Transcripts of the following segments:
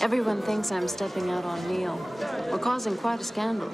Everyone thinks I'm stepping out on Neil. We're causing quite a scandal.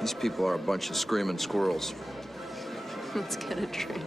These people are a bunch of screaming squirrels. Let's get a drink.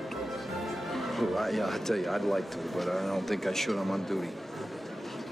Oh, I, yeah, I tell you, I'd like to, but I don't think I should. I'm on duty.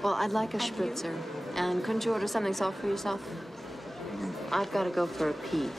Well, I'd like a spritzer. And couldn't you order something soft for yourself? Mm. I've got to go for a pee.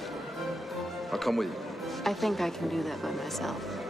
I'll come with you. I think I can do that by myself.